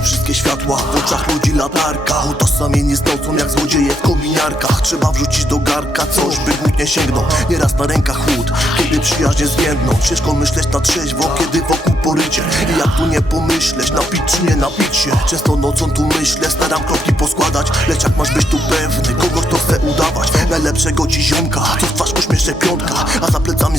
wszystkie światła. W oczach ludzi latarka. Utożsamieni z nocą jak złodzieje w kominiarkach. Trzeba wrzucić do garka coś, by głód nie sięgnął. Nieraz na rękach chłód, kiedy przyjaźnie zwiędną. Ciężko myśleć na trzeźwo, kiedy wokół porycie. I jak tu nie pomyśleć, napić czy nie napić się? Często nocą tu myślę, staram kropki poskładać. Lecz jak masz być tu pewny, kogoś to chce udawać? Najlepszego ci ziomka, co w twarz uśmieszczę piątka. A za plecami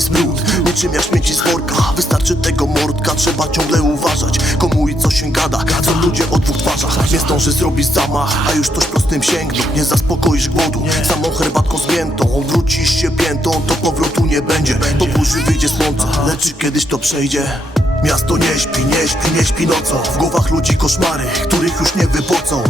smród, niczym jak śmieci z worka. Wystarczy tego mordka, trzeba ciągle uważać. Co się gada, co ludzie o dwóch twarzach. Nie zdąży zrobić zamach, a już ktoś prostym sięgną. Nie zaspokoisz głodu, samą herbatką zmiętą. Wrócisz się piętą, to powrotu nie będzie. Po burzy wyjdzie słońce, lecz kiedyś to przejdzie Miasto nie śpi, nie śpi, nie śpi nocą. W głowach ludzi koszmary, których już nie wypocą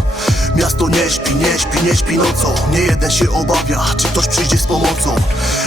Miasto nie śpi, nie śpi, nie śpi nocą. Nie jeden się obawia, czy ktoś przyjdzie z pomocą.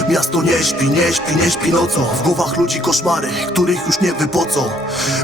Miasto nie śpi, nie śpi, nie śpi nocą. W głowach ludzi koszmary, których już nie wypocą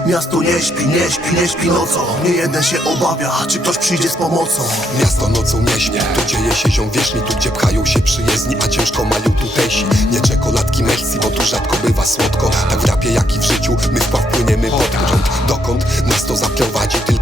Miasto nie śpi, nie śpi, nie śpi nocą. Nie jeden się obawia, czy ktoś przyjdzie z pomocą. Miasto nocą nie śni, tu dzieje się ziom wierzchni Tu gdzie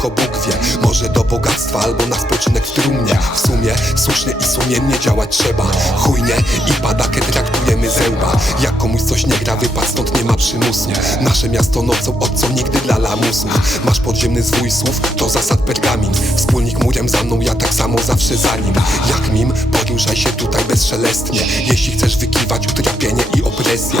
tylko Bóg wie. Może do bogactwa albo na spoczynek w trumnie. W sumie słusznie i sumiennie działać trzeba. Chujnie i padakę traktujemy zełba. Jak komuś coś nie gra, wypad stąd nie ma przymusu. Nasze miasto nocą, od co nigdy dla lamusów Masz podziemny zwój słów, to zasad pergamin. Wspólnik murem za mną, ja tak samo zawsze za nim. Jak mim, poruszaj się tutaj bezszelestnie. Jeśli chcesz wykiwać utrapienie i opresję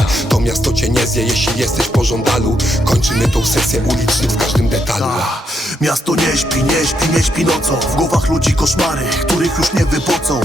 To miasto cię nie zje, jeśli jesteś po żądalu Kończymy tą sesję uliczną w każdym detalu Miasto nie śpi, nie śpi, nie śpi nocą. W głowach ludzi koszmary, których już nie wypocą.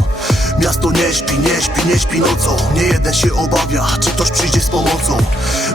Miasto nie śpi, nie śpi, nie śpi nocą. Nie jeden się obawia, czy ktoś przyjdzie z pomocą.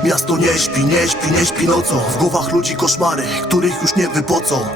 Miasto nie śpi, nie śpi, nie śpi nocą. W głowach ludzi koszmary, których już nie wypocą.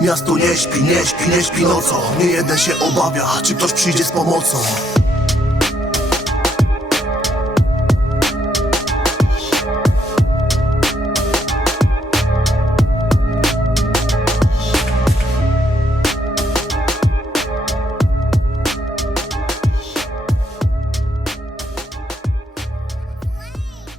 Miasto nie śpi, nie śpi, nie śpi nocą. Nie jeden się obawia, czy ktoś przyjdzie z pomocą